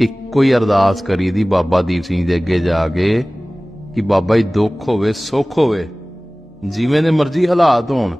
ਇੱਕੋ ਹੀ ਅਰਦਾਸ ਕਰੀ ਦੀ ਬਾਬਾ ਦੀਪ ਸਿੰਘ ਦੇ ਅੱਗੇ ਜਾ ਕੇ ਕਿ ਬਾਬਾ ਜੀ ਦੁੱਖ ਹੋਵੇ, ਸੁੱਖ ਹੋਵੇ, ਜਿਵੇਂ ਦੇ ਮਰਜ਼ੀ ਹਾਲਾਤ ਹੋਣ,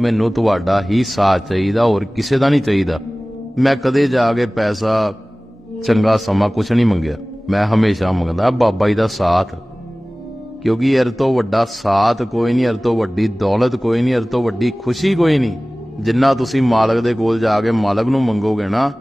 ਮੈਨੂੰ ਤੁਹਾਡਾ ਹੀ ਸਾਥ ਚਾਹੀਦਾ, ਹੋਰ ਕਿਸੇ ਦਾ ਨਹੀਂ ਚਾਹੀਦਾ। ਮੈਂ ਕਦੇ ਜਾ ਕੇ ਪੈਸਾ, ਚੰਗਾ ਸਮਾਂ ਕੁਛ ਨਹੀਂ ਮੰਗਿਆ। ਮੈਂ ਹਮੇਸ਼ਾ ਮੰਗਦਾ, ਬਾਬਾ ਜੀ ਦਾ ਸਾਥ। ਕਿਉਂਕਿ ਇਹ ਤੋਂ ਵੱਡਾ ਸਾਥ ਕੋਈ ਨਹੀਂ, ਇਹ ਤੋਂ ਵੱਡੀ ਦੌਲਤ ਕੋਈ ਨਹੀਂ, ਇਹ ਤੋਂ ਵੱਡੀ ਖੁਸ਼ੀ ਕੋਈ ਨਹੀਂ। ਜਿੰਨਾ ਤੁਸੀਂ ਮਾਲਕ ਦੇ ਕੋਲ ਜਾ ਕੇ ਮਾਲਕ ਨੂੰ ਮੰਗੋਗੇ ਨਾ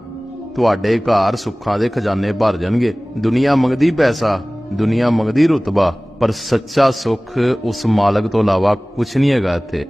ਤੁਹਾਡੇ ਘਰ ਸੁੱਖਾਂ ਦੇ ਖਜ਼ਾਨੇ ਭਰ ਜਾਣਗੇ। ਦੁਨੀਆ ਮੰਗਦੀ ਪੈਸਾ, ਦੁਨੀਆ ਮੰਗਦੀ ਰੁਤਬਾ, ਪਰ ਸੱਚਾ ਸੁੱਖ ਉਸ ਮਾਲਕ ਤੋਂ ਇਲਾਵਾ ਕੁਝ ਨਹੀਂ ਹੈਗਾ ਇੱਥੇ।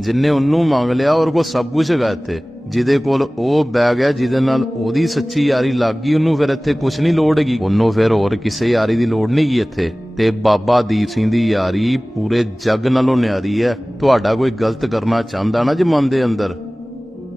ਜਿੰਨੇ ਉਹਨੂੰ ਮੰਗ ਲਿਆ ਔਰ ਕੋ ਸਭ ਕੁਝ ਹੈਗਾ ਇੱਥੇ। ਜਿਹਦੇ ਕੋਲ ਉਹ ਬੈ ਗਿਆ ਜਿਹਦੇ ਨਾਲ ਉਹਦੀ ਸੱਚੀ ਯਾਰੀ ਲੱਗ ਗਈ ਉਹਨੂੰ ਫਿਰ ਇੱਥੇ ਕੁਝ ਨਹੀਂ ਲੋੜ ਹੈਗੀ। ਉਹਨੂੰ ਫਿਰ ਹੋਰ ਕਿਸੇ ਯਾਰੀ ਦੀ ਲੋੜ ਨਹੀਂ ਗਈ ਇੱਥੇ। ਤੇ ਬਾਬਾ ਦੀਪ ਸਿੰਘ ਦੀ ਯਾਰੀ ਪੂਰੇ ਜੱਗ ਨਾਲੋਂ ਨਿਆਰੀ ਹੈ। ਤੁਹਾਡਾ ਕੋਈ ਗਲਤ ਕਰਨਾ ਚਾਹੁੰਦਾ ਨਾ ਜੇ ਮਨ ਦੇ ਅੰਦਰ।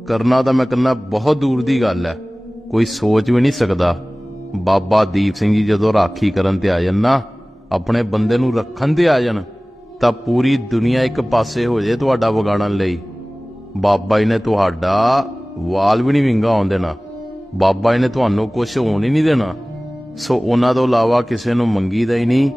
ਕਰਨਾ ਤਾਂ ਮੈਂ ਕਰਨਾ ਬਹੁਤ ਦੂਰ ਦੀ ਗੱਲ ਹੈ। ਕੋਈ ਸੋਚ ਵੀ ਨਹੀਂ ਸਕਦਾ। ਬਾਬਾ ਦੀਪ ਸਿੰਘ ਜੀ ਜਦੋਂ ਰਾਖੀ ਕਰਨ ਤੇ ਆ ਜਾਣ ਨਾ, ਆਪਣੇ ਬੰਦੇ ਨੂੰ ਰੱਖਣ ਤੇ ਆ ਜਾਣ, ਤਾਂ ਪੂਰੀ ਦੁਨੀਆ ਇੱਕ ਪਾਸੇ ਹੋ ਜੇ ਤੁਹਾਡਾ ਵਿਗਾੜਨ ਲਈ। ਬਾਬਾ ਜੀ ਨੇ ਤੁਹਾਡਾ ਵਾਲ ਵੀ ਨਹੀਂ ਵਿੰਗਾ ਆਉਣ ਦੇਣਾ। ਬਾਬਾ ਜੀ ਨੇ ਤੁਹਾਨੂੰ ਕੁਝ ਹੋਣ ਹੀ ਨਹੀਂ ਦੇਣਾ। ਸੋ ਉਹਨਾਂ ਤੋਂ ਇਲਾਵਾ ਕਿਸੇ ਨੂੰ ਮੰਗੀਦਾ ਹੀ ਨਹੀਂ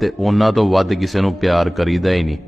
ਤੇ ਉਹਨਾਂ ਤੋਂ ਵੱਧ ਕਿਸੇ ਨੂੰ ਪਿਆਰ ਕਰੀਦਾ ਹੀ ਨਹੀਂ।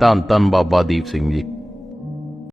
ਧੰਨ ਧੰਨ ਬਾਬਾ ਦੀਪ ਸਿੰਘ ਜੀ।